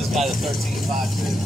this guy the 13 5 too.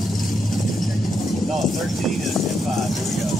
No, 13 and a 10 5. Here we go.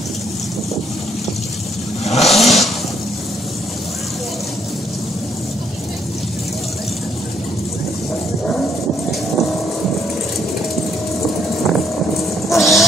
Oh.